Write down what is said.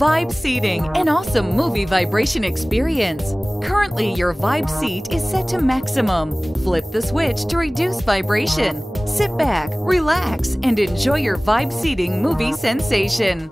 Vibe seating, an awesome movie vibration experience. Currently, your Vibe seat is set to maximum. Flip the switch to reduce vibration. Sit back, relax, and enjoy your Vibe seating movie sensation.